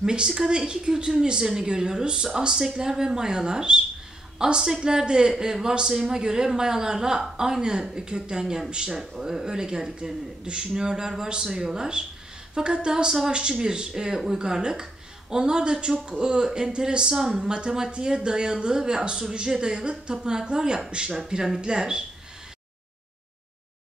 Meksika'da iki kültürün izlerini görüyoruz. Aztekler ve Mayalar. Aztekler de e, varsayıma göre Mayalarla aynı kökten gelmişler. E, öyle geldiklerini düşünüyorlar, varsayıyorlar. Fakat daha savaşçı bir e, uygarlık. Onlar da çok enteresan matematiğe dayalı ve astrolojiye dayalı tapınaklar yapmışlar, piramitler.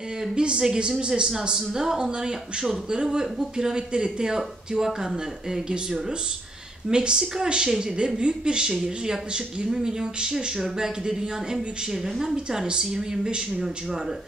Ee, biz de gezimiz esnasında onların yapmış oldukları bu, bu piramitleri Teotihuacan'la e, geziyoruz. Meksika şehri de büyük bir şehir. Yaklaşık 20 milyon kişi yaşıyor. Belki de dünyanın en büyük şehirlerinden bir tanesi. 20-25 milyon civarı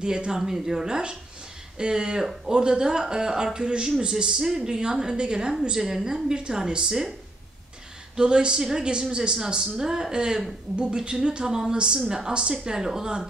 diye tahmin ediyorlar. Ee, orada da e, arkeoloji müzesi dünyanın önde gelen müzelerinden bir tanesi. Dolayısıyla gezimiz esnasında e, bu bütünü tamamlasın ve Azteklerle olan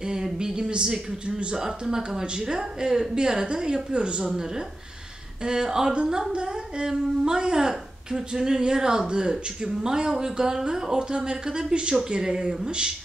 e, bilgimizi, kültürümüzü arttırmak amacıyla e, bir arada yapıyoruz onları. E, ardından da e, Maya kültürünün yer aldığı, çünkü Maya uygarlığı Orta Amerika'da birçok yere yayılmış.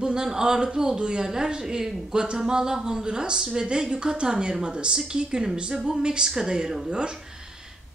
Bunların ağırlıklı olduğu yerler e, Guatemala, Honduras ve de Yucatan Yarımadası ki günümüzde bu Meksika'da yer alıyor.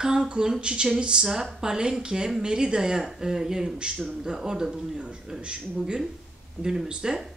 Cancun, Chichen Itza, Palenque, Merida'ya e, yayılmış durumda. Orada bulunuyor e, bugün, günümüzde.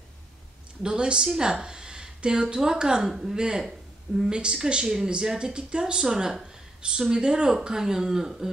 Dolayısıyla Teotihuacan ve Meksika şehrini ziyaret ettikten sonra Sumidero Kanyonu'nu e,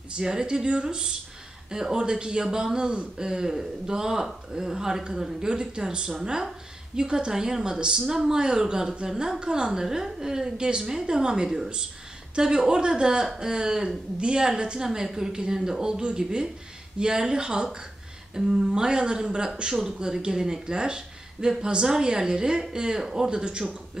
ziyaret ediyoruz. E, oradaki yabanıl e, doğa e, harikalarını gördükten sonra Yucatan Yarımadası'nda Maya uygarlıklarından kalanları e, gezmeye devam ediyoruz. Tabi orada da e, diğer Latin Amerika ülkelerinde olduğu gibi yerli halk Mayaların bırakmış oldukları gelenekler, ve pazar yerleri e, orada da çok e,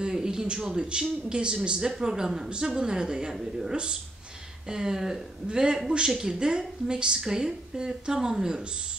ilginç olduğu için gezimizde, programlarımızda bunlara da yer veriyoruz. E, ve bu şekilde Meksika'yı e, tamamlıyoruz.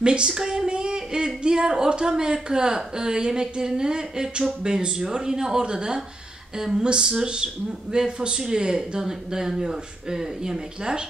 Meksika yemeği e, diğer Orta Amerika e, yemeklerine e, çok benziyor. Yine orada da e, mısır ve fasulyeye dayanıyor e, yemekler.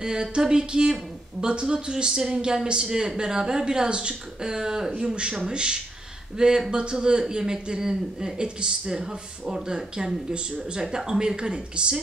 E, tabii ki batılı turistlerin gelmesiyle beraber birazcık e, yumuşamış ve batılı yemeklerin e, etkisi de hafif orada kendini gösteriyor. Özellikle Amerikan etkisi.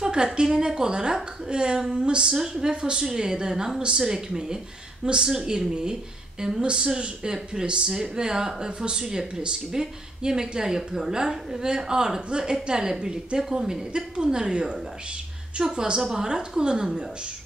Fakat gelenek olarak e, mısır ve fasulyeye dayanan mısır ekmeği, mısır irmiği, e, mısır e, püresi veya e, fasulye püresi gibi yemekler yapıyorlar ve ağırlıklı etlerle birlikte kombine edip bunları yiyorlar. Çok fazla baharat kullanılmıyor.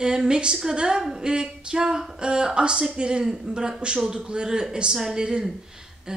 E, Meksika'da e, kah e, Azteklerin bırakmış oldukları eserlerin e,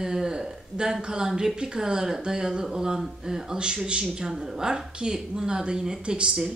den kalan replikalara dayalı olan e, alışveriş imkanları var ki bunlar da yine tekstil,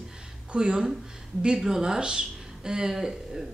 kuyum, biblolar e,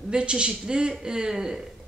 ve çeşitli e,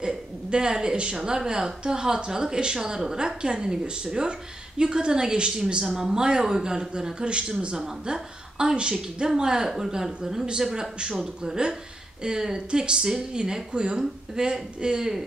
e değerli eşyalar veyahut da hatıralık eşyalar olarak kendini gösteriyor. Yukatan'a geçtiğimiz zaman, Maya uygarlıklarına karıştığımız zaman da aynı şekilde Maya uygarlıklarının bize bırakmış oldukları e, tekstil, yine kuyum ve e,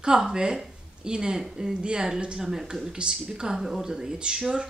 kahve, yine e, diğer Latin Amerika ülkesi gibi kahve orada da yetişiyor.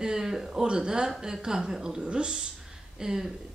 E, orada da e, kahve alıyoruz. E,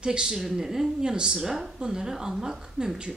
tekstil ürünlerinin yanı sıra bunları almak mümkün.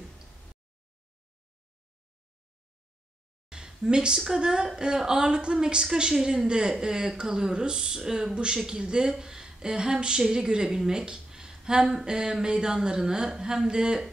Meksika'da e, ağırlıklı Meksika şehrinde e, kalıyoruz. E, bu şekilde hem şehri görebilmek, hem meydanlarını, hem de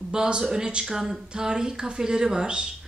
bazı öne çıkan tarihi kafeleri var.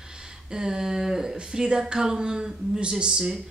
Frida Kahlo'nun müzesi,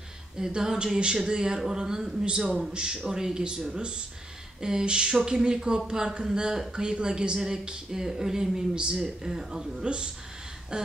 daha önce yaşadığı yer oranın müze olmuş, orayı geziyoruz. E, Şokimilko Parkı'nda kayıkla gezerek öğle yemeğimizi alıyoruz. Ee,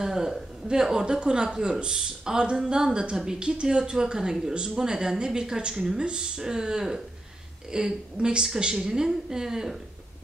ve orada konaklıyoruz. Ardından da tabii ki Teotihuacan'a gidiyoruz. Bu nedenle birkaç günümüz e, e, Meksika şehrinin e,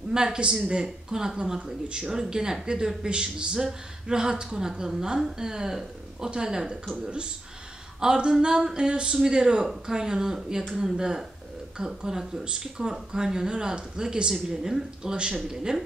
merkezinde konaklamakla geçiyor. Genellikle 4-5 yıldızlı rahat konaklanılan e, otellerde kalıyoruz. Ardından e, Sumidero Kanyonu yakınında e, konaklıyoruz ki kanyonu rahatlıkla gezebilelim, ulaşabilelim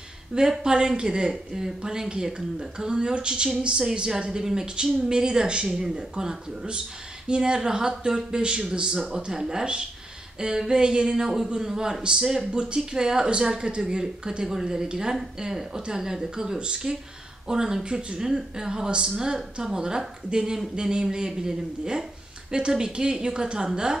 ve Palenque'de, e, Palenque yakınında kalınıyor. Chichen Itza'yı ziyaret edebilmek için Merida şehrinde konaklıyoruz. Yine rahat 4-5 yıldızlı oteller e, ve yerine uygun var ise butik veya özel kategori, kategorilere giren e, otellerde kalıyoruz ki oranın kültürünün e, havasını tam olarak deneyim, deneyimleyebilelim diye. Ve tabii ki Yukatan'da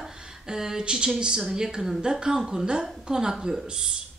e, Çiçen yakınında Cancun'da konaklıyoruz.